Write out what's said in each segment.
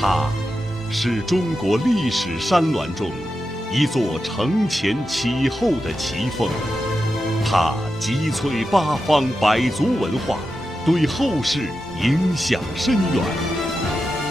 它，是中国历史山峦中一座承前启后的奇峰。它集萃八方百族文化，对后世影响深远。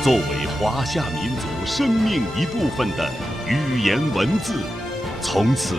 作为华夏民族生命一部分的语言文字，从此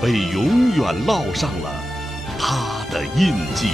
被永远烙上了它的印记。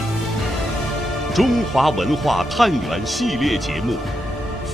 中华文化探源系列节目《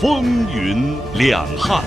风云两汉》，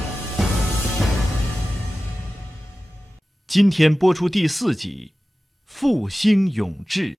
今天播出第四集《复兴永志》。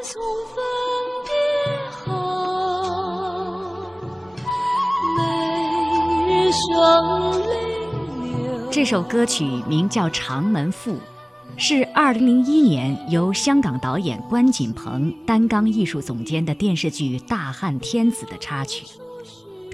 自从分别后，每日双泪流。这首歌曲名叫《长门赋》，是2001年由香港导演关锦鹏担纲艺术总监的电视剧《大汉天子》的插曲。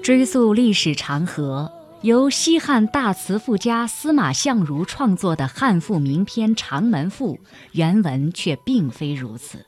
追溯历史长河，由西汉大词赋家司马相如创作的汉赋名篇《长门赋》，原文却并非如此。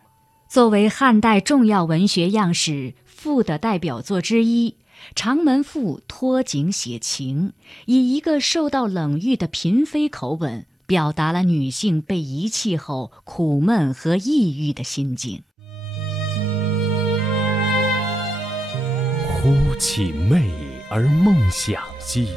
作为汉代重要文学样式，赋的代表作之一，《长门赋》托景写情，以一个受到冷遇的嫔妃口吻，表达了女性被遗弃后苦闷和抑郁的心境。忽起寐而梦想兮，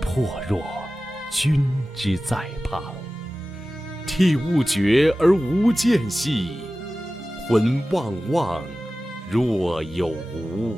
魄若君之在旁。涕勿绝而无间兮，魂望望若有无。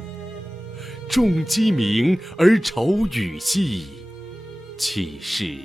众鸡鸣而愁雨兮，岂是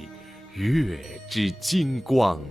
月之金光？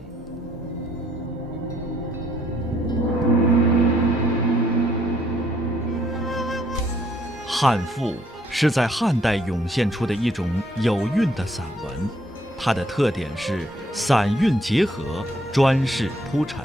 汉赋是在汉代涌现出的一种有韵的散文，它的特点是散韵结合、专事铺陈。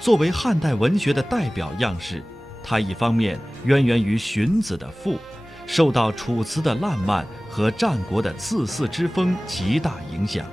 作为汉代文学的代表样式，它一方面渊源于荀子的赋，受到楚辞的烂漫和战国的恣肆之风极大影响；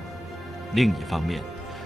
另一方面，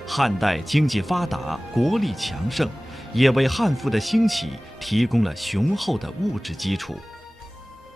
汉代经济发达、国力强盛，也为汉赋的兴起提供了雄厚的物质基础。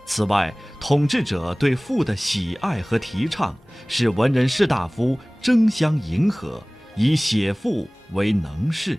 此外，统治者对赋的喜爱和提倡，使文人士大夫争相迎合，以写赋为能事。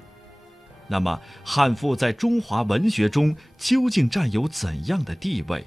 那么，汉赋在中华文学中究竟占有怎样的地位？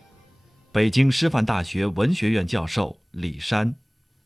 北京师范大学文学院教授李山，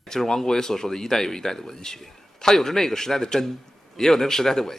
就是王国维所说的一代有一代的文学，它有着那个时代的真，也有那个时代的伪，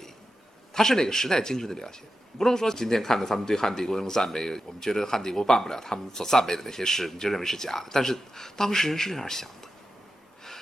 它是那个时代精神的表现。不能说今天看到他们对汉帝国那种赞美，我们觉得汉帝国办不了他们所赞美的那些事，你就认为是假的。但是当事人是这样想的，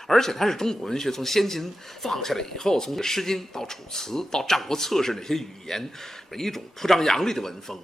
而且它是中国文学从先秦放下来以后，从《诗经》到《楚辞》到战国策士那些语言，一种铺张扬丽的文风，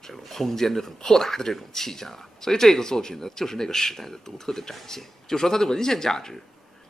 这种空间的很扩大的这种气象啊。所以这个作品呢，就是那个时代的独特的展现。就说它的文献价值，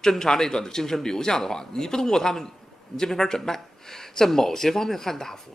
侦查那段的精神流向的话，你不通过他们，你就没法诊脉。在某些方面，汉大夫。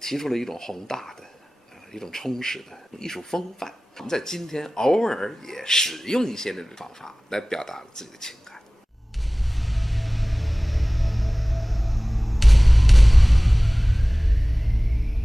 提出了一种宏大的，呃，一种充实的艺术风范。我们在今天偶尔也使用一些那种方法来表达自己的情感。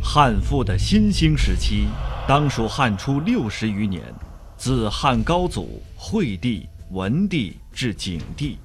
汉赋的新兴时期，当属汉初六十余年，自汉高祖、惠帝、文帝至景帝。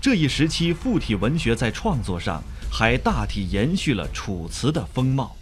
这一时期，赋体文学在创作上。还大体延续了楚辞的风貌，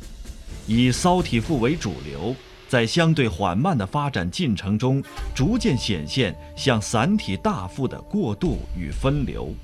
以骚体赋为主流，在相对缓慢的发展进程中，逐渐显现向散体大赋的过渡与分流。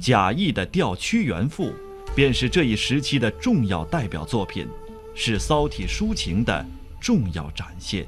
贾谊的《吊屈原赋》便是这一时期的重要代表作品，是骚体抒情的重要展现。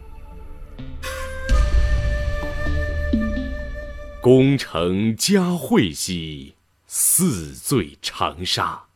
功成嘉惠兮。四醉长沙，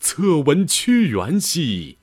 侧闻屈原兮，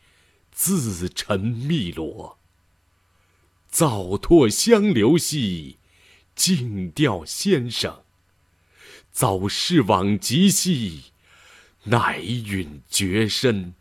自沉汨罗。早拓香流兮，静调先生。早逝往极兮，乃陨绝身。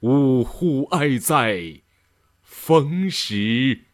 呜呼哀哉，逢时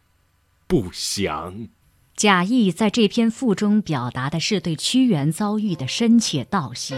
不祥。贾谊在这篇赋中表达的是对屈原遭遇的深切悼惜，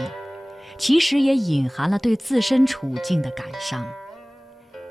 其实也隐含了对自身处境的感伤。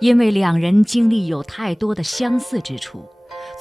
因为两人经历有太多的相似之处，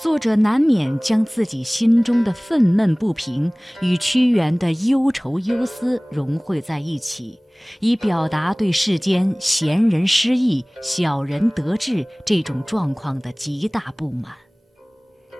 作者难免将自己心中的愤懑不平与屈原的忧愁忧思融汇在一起，以表达对世间贤人失意、小人得志这种状况的极大不满。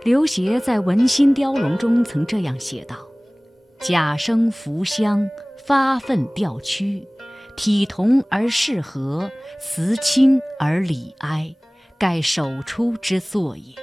刘勰在《文心雕龙》中曾这样写道：“假声浮香，发愤调屈，体同而适和，辞清而理哀，盖首出之作也。”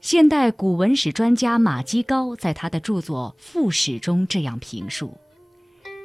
现代古文史专家马基高在他的著作《赋史》中这样评述：“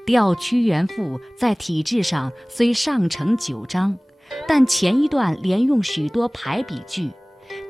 调屈原赋在体制上虽上承九章，但前一段连用许多排比句，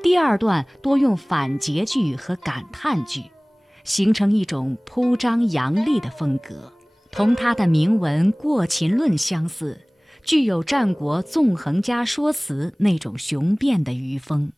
第二段多用反诘句和感叹句，形成一种铺张扬丽的风格，同他的铭文《过秦论》相似，具有战国纵横家说辞那种雄辩的余风。”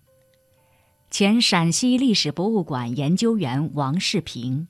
前陕西历史博物馆研究员王世平，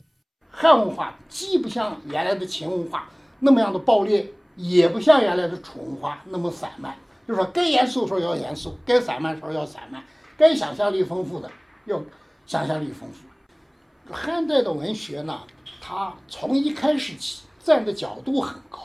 汉文化既不像原来的秦文化那么样的暴烈，也不像原来的楚文化那么散漫。就是说，该严肃的时候要严肃，该散漫的时候要散漫，该想象力丰富的要想象力丰富。汉代的文学呢，它从一开始起站的角度很高，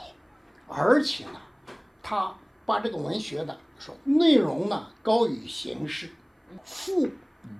而且呢，它把这个文学的说内容呢高于形式，赋。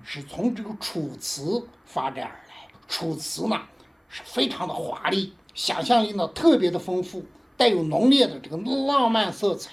是从这个楚辞发展而来。楚辞呢是非常的华丽，想象力呢特别的丰富，带有浓烈的这个浪漫色彩。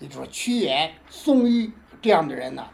也就说，屈原、宋玉这样的人呢，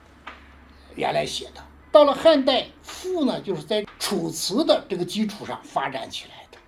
原来写的。到了汉代，赋呢就是在楚辞的这个基础上发展起来的。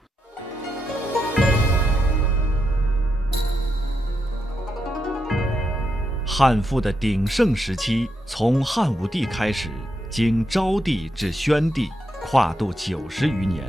汉赋的鼎盛时期，从汉武帝开始。经昭帝至宣帝，跨度九十余年。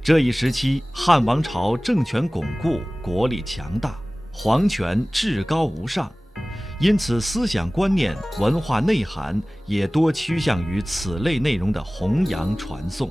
这一时期，汉王朝政权巩固，国力强大，皇权至高无上，因此思想观念、文化内涵也多趋向于此类内容的弘扬传颂。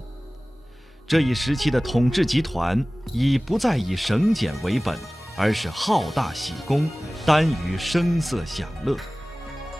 这一时期的统治集团已不再以省俭为本，而是好大喜功，耽于声色享乐。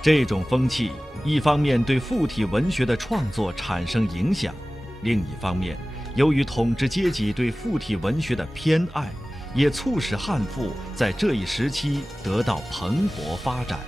这种风气，一方面对附体文学的创作产生影响，另一方面，由于统治阶级对附体文学的偏爱，也促使汉赋在这一时期得到蓬勃发展。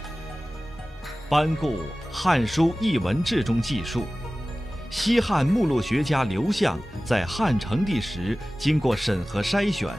班固《汉书艺文志》中记述，西汉目录学家刘向在汉成帝时，经过审核筛选。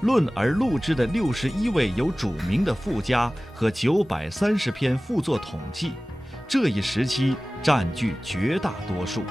论而录之的六十一位有主名的赋家和九百三十篇赋作统计，这一时期占据绝大多数。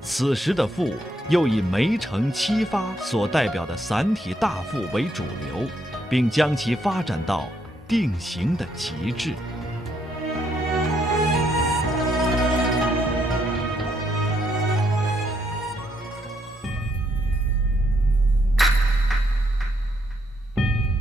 此时的赋又以梅城七发所代表的散体大赋为主流，并将其发展到定型的极致。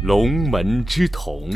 龙门之瞳，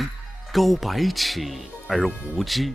高百尺而无之；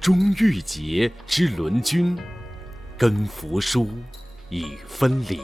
中玉洁之轮君，根扶疏以分离。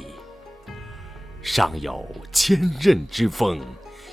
上有千仞之峰，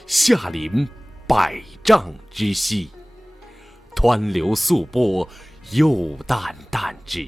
下临百丈之溪。湍流素波，又淡淡之，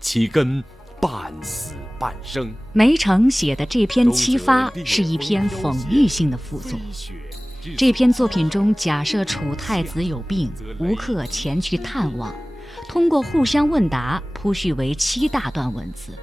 其根。半死半生。梅城写的这篇《七发》是一篇讽喻性的赋作。这篇作品中假设楚太子有病，吴克前去探望，通过互相问答铺叙为七大段文字。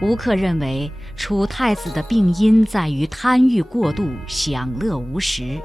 吴克认为楚太子的病因在于贪欲过度，享乐无时。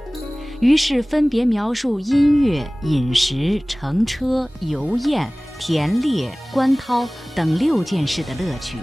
于是分别描述音乐、饮食、乘车、游宴、田猎、观涛等六件事的乐趣，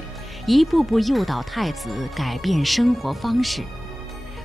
一步步诱导太子改变生活方式。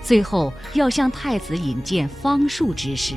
最后要向太子引荐方术之事，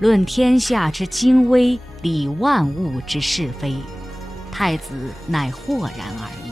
论天下之精微，理万物之是非。太子乃豁然而已。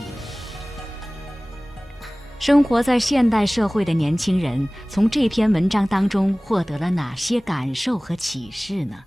生活在现代社会的年轻人，从这篇文章当中获得了哪些感受和启示呢？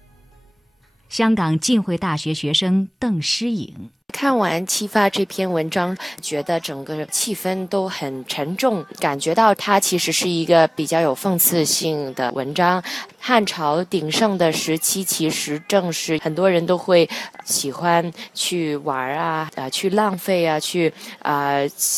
香港浸会大学学生邓诗颖。看完《启发》这篇文章，觉得整个气氛都很沉重，感觉到它其实是一个比较有讽刺性的文章。汉朝鼎盛的时期，其实正是很多人都会喜欢去玩啊，啊，去浪费啊，去啊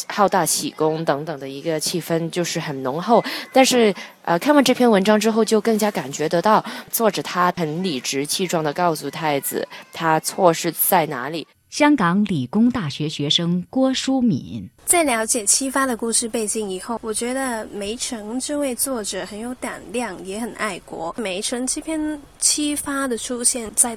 好大喜功等等的一个气氛，就是很浓厚。但是，呃，看完这篇文章之后，就更加感觉得到作者他很理直气壮地告诉太子，他错是在哪里。香港理工大学学生郭淑敏。在了解七发的故事背景以后，我觉得梅城这位作者很有胆量，也很爱国。梅城这篇七发的出现在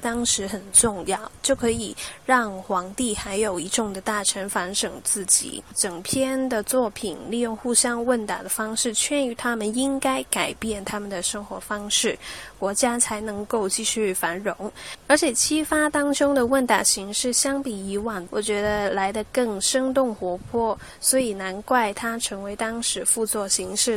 当时很重要，就可以让皇帝还有一众的大臣反省自己。整篇的作品利用互相问答的方式，劝喻他们应该改变他们的生活方式，国家才能够继续繁荣。而且七发当中的问答形式相比以往，我觉得来得更生动活泼。所以难怪它成为当时副作形式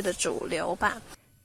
的主流吧。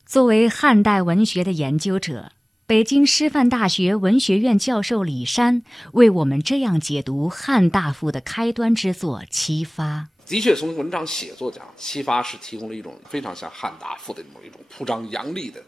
作为汉代文学的研究者，北京师范大学文学院教授李山为我们这样解读汉大赋的开端之作《七发》。的确，从文章写作讲，《七发》是提供了一种非常像汉大赋的某一种铺张扬丽的、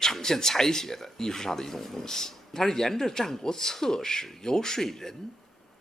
呈现才学的艺术上的一种东西。它是沿着战国策史游说人，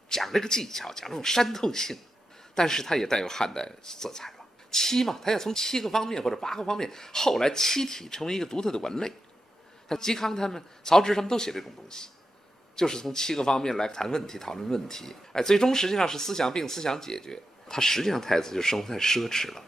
讲这个技巧，讲这种煽动性。但是它也带有汉代色彩了。七嘛，它要从七个方面或者八个方面，后来七体成为一个独特的文类。像嵇康他们、曹植他们都写这种东西，就是从七个方面来谈问题、讨论问题。哎，最终实际上是思想病、思想解决。他实际上太子就生活太奢侈了。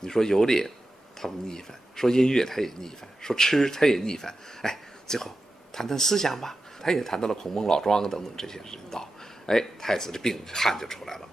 你说游猎，他不逆反；说音乐，他也逆反；说吃，他也逆反。哎，最后谈谈思想吧，他也谈到了孔孟老庄等等这些人道。哎，太子的病汗就出来了。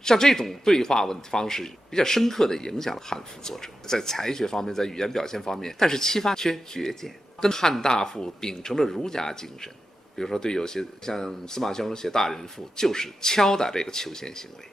像这种对话问方式，比较深刻地影响了汉赋作者在才学方面，在语言表现方面。但是七发缺绝见，跟汉大赋秉承了儒家精神。比如说，对有些像司马相如写大人赋，就是敲打这个求贤行为；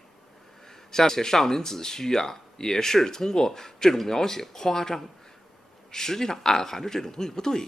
像写上林子虚啊，也是通过这种描写夸张，实际上暗含着这种东西不对。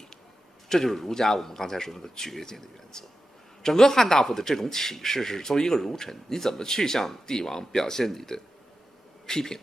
这就是儒家我们刚才说那个绝见的原则。整个汉大夫的这种启示是：作为一个儒臣，你怎么去向帝王表现你的批评？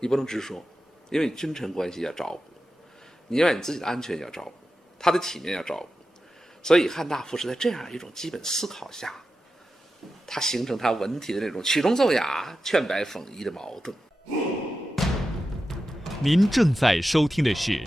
你不能直说，因为君臣关系要照顾，你要你自己的安全要照顾，他的体面要照顾。所以汉大夫是在这样一种基本思考下，他形成他文体的那种曲中奏雅、劝白讽一的矛盾。您正在收听的是《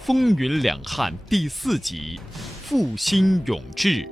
风云两汉》第四集《复兴永志》。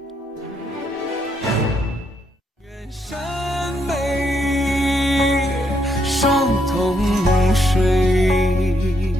山美，双同水。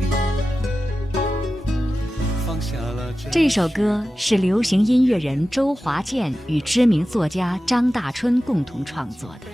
这首歌是流行音乐人周华健与知名作家张大春共同创作的，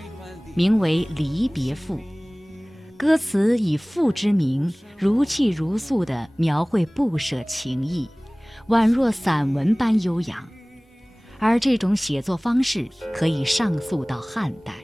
名为《离别赋》。歌词以赋之名，如泣如诉地描绘不舍情意，宛若散文般悠扬。而这种写作方式可以上溯到汉代。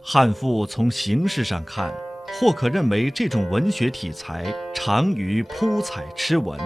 汉赋从形式上看，或可认为这种文学体裁长于铺彩痴文；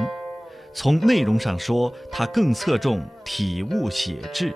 从内容上说，它更侧重体物写志，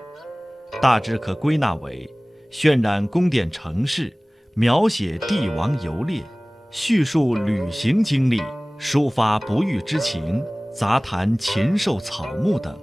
大致可归纳为：渲染宫殿城市，描写帝王游猎，叙述旅行经历，抒发不遇之情，杂谈禽兽草木等。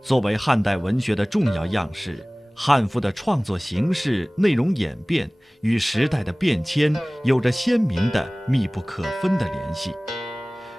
作为汉代文学的重要样式，汉赋的创作形式、内容演变与时代的变迁有着鲜明的、密不可分的联系。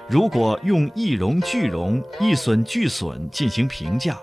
如果用一荣俱荣、一损俱损进行评价，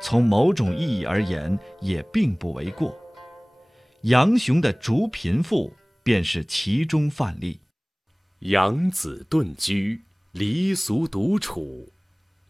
从某种意义而言也并不为过。杨雄的《竹贫赋》便是其中范例。养子遁居，离俗独处，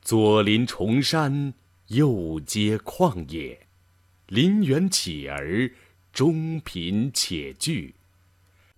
左邻重山。又皆旷野，林园起而中贫且聚。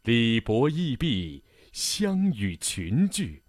李博义壁，相与群聚。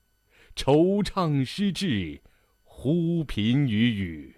惆怅失志，忽贫与语。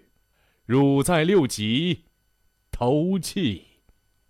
汝在六极，投弃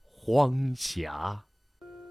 荒峡。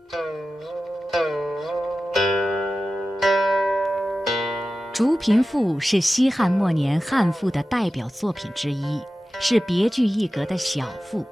《竹贫赋》是西汉末年汉赋的代表作品之一，是别具一格的小赋。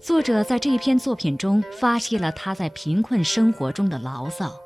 作者在这篇作品中发泄了他在贫困生活中的牢骚，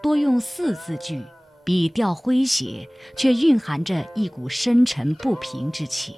多用四字句，笔调诙谐，却蕴含着一股深沉不平之气。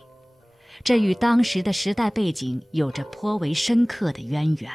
这与当时的时代背景有着颇为深刻的渊源。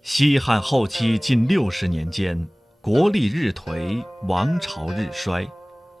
西汉后期近六十年间，国力日颓，王朝日衰，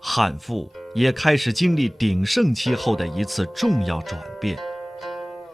汉赋也开始经历鼎盛期后的一次重要转变。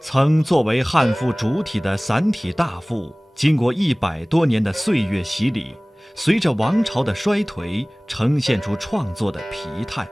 曾作为汉赋主体的散体大赋，经过一百多年的岁月洗礼，随着王朝的衰颓，呈现出创作的疲态。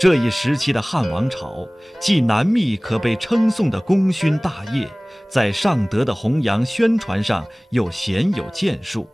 这一时期的汉王朝，既难觅可被称颂的功勋大业，在尚德的弘扬宣传上又鲜有建树，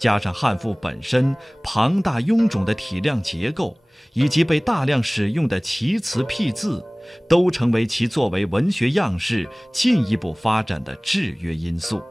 加上汉赋本身庞大臃肿的体量结构，以及被大量使用的奇词僻字，都成为其作为文学样式进一步发展的制约因素。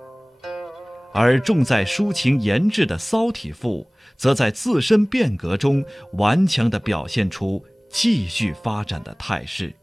而重在抒情言志的骚体赋，则在自身变革中顽强地表现出。继续发展的态势。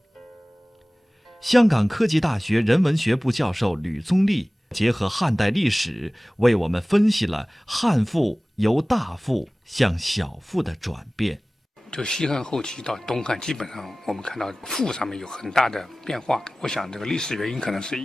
香港科技大学人文学部教授吕宗立结合汉代历史，为我们分析了汉赋由大赋向小赋的转变。就西汉后期到东汉，基本上我们看到赋上面有很大的变化。我想这个历史原因可能是：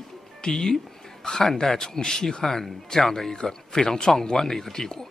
第一，汉代从西汉这样的一个非常壮观的一个帝国，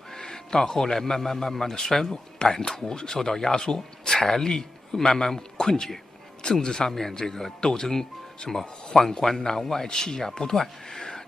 到后来慢慢慢慢的衰落，版图受到压缩，财力。慢慢困竭，政治上面这个斗争，什么宦官呐、外戚呀不断，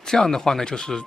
这样的话呢，就是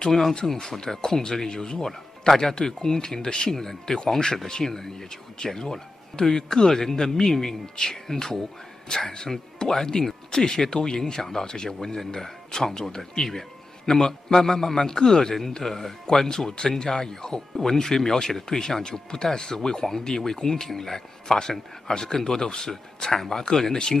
中央政府的控制力就弱了，大家对宫廷的信任、对皇室的信任也就减弱了，对于个人的命运前途产生不安定，这些都影响到这些文人的创作的意愿。那么慢慢慢慢，个人的关注增加以后，文学描写的对象就不再是为皇帝、为宫廷来发声，而是更多的是阐发个人的心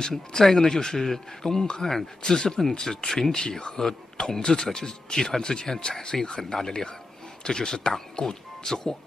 声。再一个呢，就是东汉知识分子群体和统治者就是集团之间产生一个很大的裂痕，这就是党锢之祸，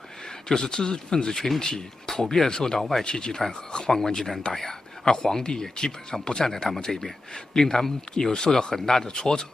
就是知识分子群体普遍受到外戚集团和宦官集团打压，而皇帝也基本上不站在他们这一边，令他们有受到很大的挫折。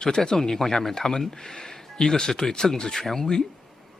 所以在这种情况下面，他们一个是对政治权威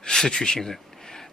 失去信任，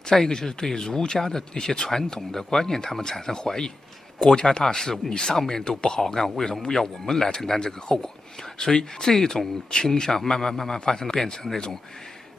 再一个就是对儒家的那些传统的观念，他们产生怀疑。国家大事你上面都不好好干，为什么要我们来承担这个后果？所以这种倾向慢慢慢慢发生，变成那种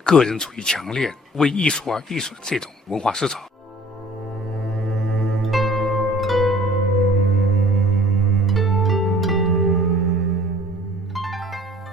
个人主义强烈、为艺术而艺术的这种文化思潮。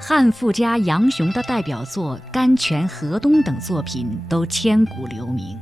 汉赋家杨雄的代表作《甘泉河东》等作品都千古留名。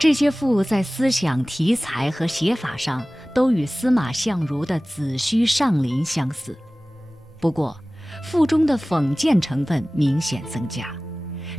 这些赋在思想题材和写法上都与司马相如的《子虚上林》相似，不过赋中的讽谏成分明显增加，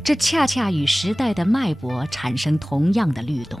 这恰恰与时代的脉搏产生同样的律动。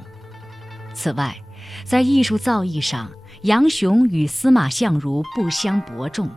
此外，在艺术造诣上，杨雄与司马相如不相伯仲。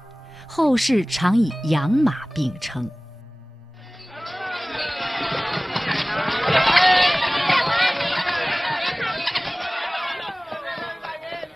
后世常以养马并称。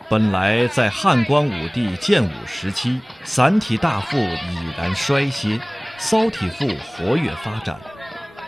本来在汉光武帝建武时期，散体大赋已然衰歇，骚体赋活跃发展。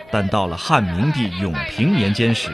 但到了汉明帝永平年间时，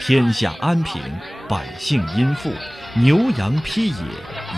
天下安平，百姓殷富，牛羊披野，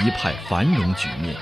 一派繁荣局面。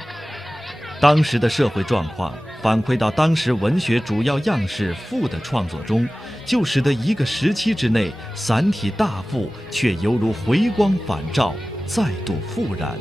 当时的社会状况反馈到当时文学主要样式赋的创作中，就使得一个时期之内散体大赋却犹如回光返照，再度复燃。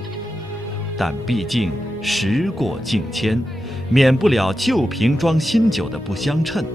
但毕竟时过境迁，免不了旧瓶装新酒的不相称。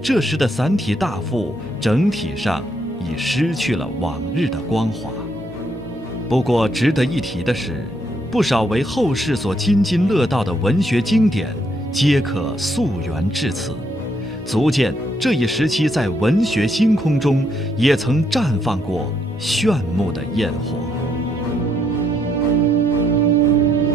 这时的散体大赋整体上已失去了往日的光华。不过值得一提的是。不少为后世所津津乐道的文学经典，皆可溯源至此，足见这一时期在文学星空中也曾绽放过炫目的焰火。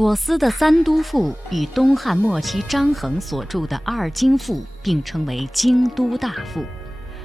左思的《三都赋》与东汉末期张衡所著的《二京赋》并称为京都大赋，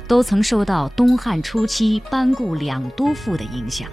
都曾受到东汉初期班固《两都赋》的影响。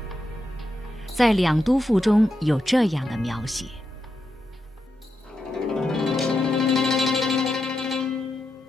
在《两都赋》中有这样的描写：“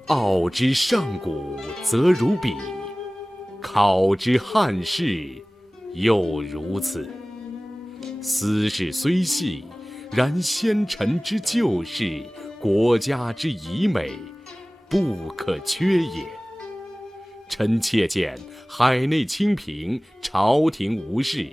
傲之上古，则如彼；考之汉室，又如此。斯事虽细，然先臣之旧事，国家之遗美，不可缺也。臣妾见海内清平，朝廷无事。”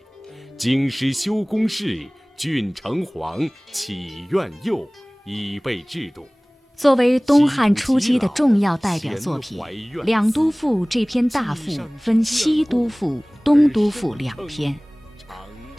京师修宫事，郡城隍启苑囿，以备制度。作为东汉初期的重要代表作品，《两都赋》这篇大赋分西都赋、东都赋两篇。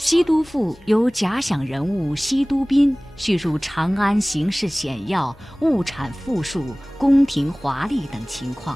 西都赋由假想人物西都宾叙述长安形势险要、物产富庶、宫廷华丽等情况，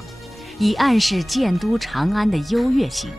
以暗示建都长安的优越性。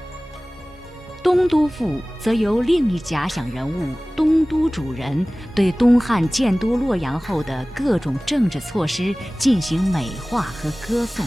东都赋则由另一假想人物东都主人对东汉建都洛阳后的各种政治措施进行美化和歌颂，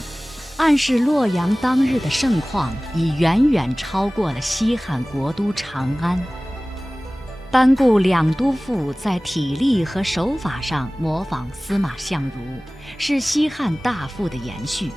暗示洛阳当日的盛况已远远超过了西汉国都长安。班固《两都赋》在体力和手法上模仿司马相如，是西汉大赋的延续。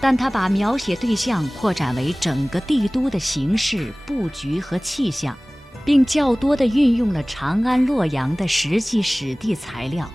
但他把描写对象扩展为整个帝都的形势布局和气象，并较多地运用了长安、洛阳的实际史地材料，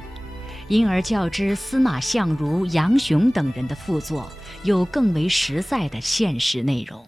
因而较之司马相如、杨雄等人的赋作，有更为实在的现实内容。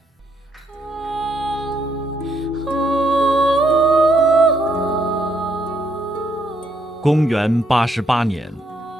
公元八十八年，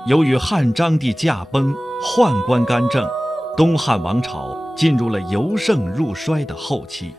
由于汉章帝驾崩，宦官干政。东汉王朝进入了由盛入衰的后期，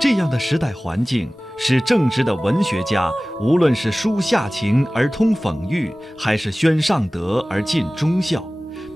这样的时代环境使正直的文学家，无论是书下情而通讽喻，还是宣上德而尽忠孝，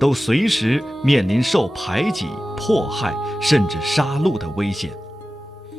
都随时面临受排挤、迫害甚至杀戮的危险。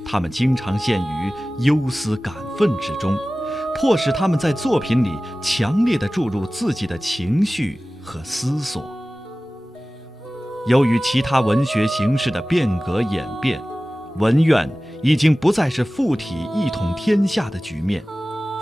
他们经常陷于忧思感愤之中，迫使他们在作品里强烈地注入自己的情绪和思索。由于其他文学形式的变革演变，文苑已经不再是附体一统天下的局面，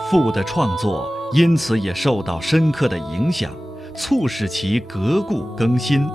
赋的创作因此也受到深刻的影响，促使其革故更新，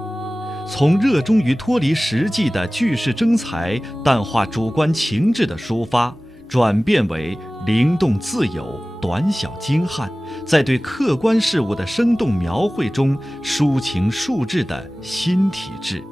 从热衷于脱离实际的句式征才、淡化主观情志的抒发。转变为灵动自由、短小精悍，在对客观事物的生动描绘中抒情述志的新体制。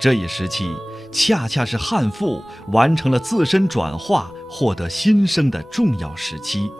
这一时期，恰恰是汉赋完成了自身转化、获得新生的重要时期。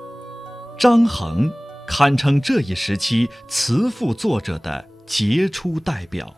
张衡堪称这一时期词赋作者的杰出代表。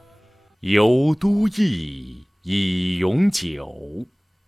游都邑以咏酒，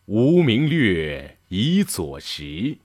无名略。以佐食，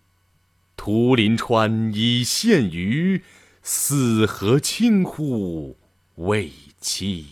图临川以献鱼，四合清乎未期。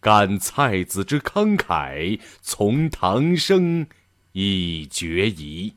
感蔡子之慷慨，从唐生以决疑。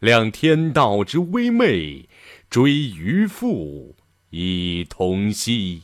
量天道之微昧，追渔父以同息。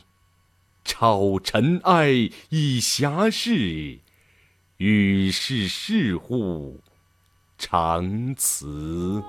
超尘埃以遐事，与世事乎？长辞。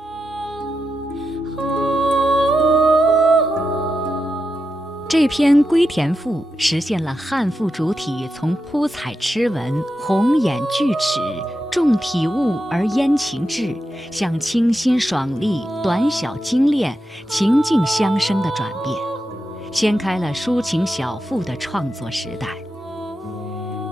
这篇《归田赋》实现了汉赋主体从铺彩痴文、红眼巨齿、重体物而焉情志，向清新爽利、短小精炼、情境相生的转变，掀开了抒情小赋的创作时代。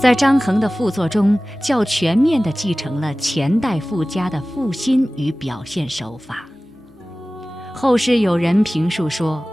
在张衡的赋作中，较全面地继承了前代赋家的赋心与表现手法。后世有人评述说：“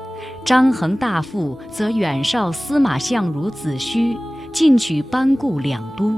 张衡大赋则远绍司马相如子虚，进取班固两都；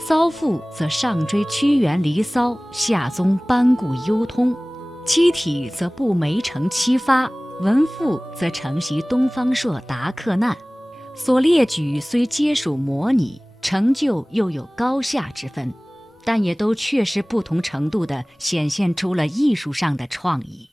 骚赋则上追屈原离骚，下宗班固幽通；七体则不梅城七发，文赋则承袭东方朔达克难。所列举虽皆属模拟。”成就又有高下之分，但也都确实不同程度地显现出了艺术上的创意。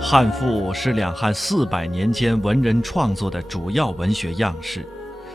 汉赋是两汉四百年间文人创作的主要文学样式。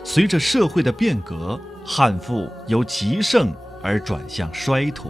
随着社会的变革，汉赋由极盛而转向衰土。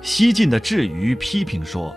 西晋的智余批评说：“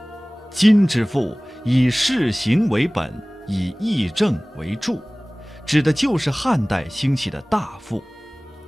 今之赋以事行为本，以义正为注，指的就是汉代兴起的大赋。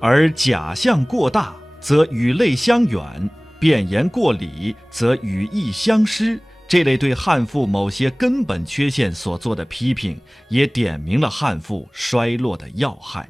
而假象过大，则语类相远；变言过理，则语义相失。”这类对汉赋某些根本缺陷所做的批评，也点明了汉赋衰落的要害。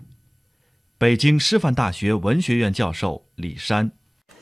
北京师范大学文学院教授李山，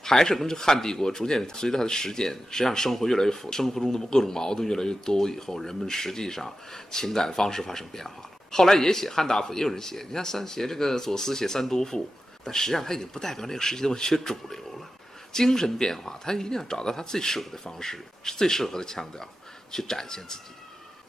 还是跟这汉帝国逐渐随着它的实践，实际上生活越来越复，生活中的各种矛盾越来越多以后，人们实际上情感方式发生变化了。后来也写汉大赋，也有人写，你看三写这个左思写三都赋，但实际上他已经不代表那个时期的文学主流了。精神变化，他一定要找到他最适合的方式，最适合的腔调，去展现自己。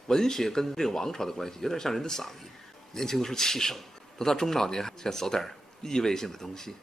文学跟这个王朝的关系，有点像人的嗓音，年轻的时候气盛，等到中老年想走点意味性的东西。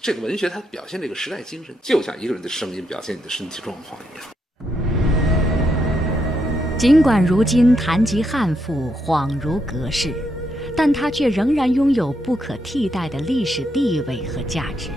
这个文学它表现这个时代精神，就像一个人的声音表现你的身体状况一样。尽管如今谈及汉赋恍如隔世，但它却仍然拥有不可替代的历史地位和价值。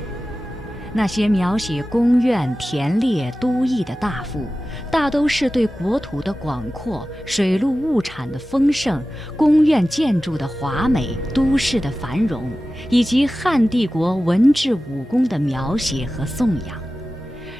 那些描写宫苑、田猎、都邑的大赋，大都是对国土的广阔、水陆物产的丰盛、宫苑建筑的华美、都市的繁荣，以及汉帝国文治武功的描写和颂扬。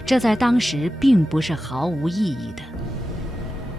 这在当时并不是毫无意义的。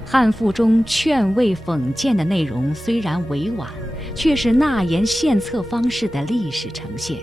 汉赋中劝慰讽谏的内容虽然委婉，却是纳言献策方式的历史呈现。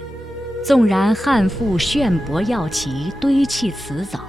纵然汉赋炫博耀奇、堆砌辞藻，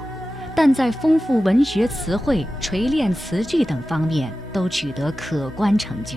但在丰富文学词汇、锤炼词句等方面都取得可观成就。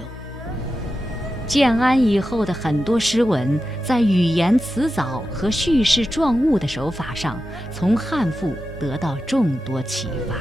建安以后的很多诗文，在语言辞藻和叙事状物的手法上，从汉赋得到众多启发。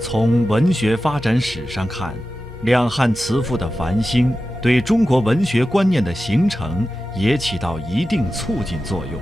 从文学发展史上看，两汉词赋的繁兴。对中国文学观念的形成也起到一定促进作用。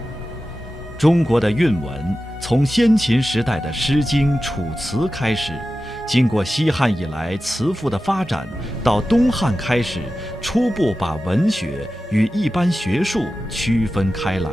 中国的韵文从先秦时代的《诗经》《楚辞》开始，经过西汉以来词赋的发展，到东汉开始初步把文学与一般学术区分开来。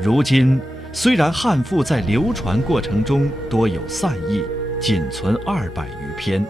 如今，虽然汉赋在流传过程中多有散佚，仅存二百余篇。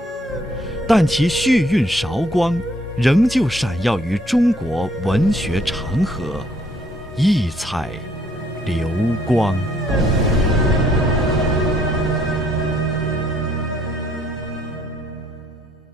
但其血韵韶光，仍旧闪耀于中国文学长河，异彩流光。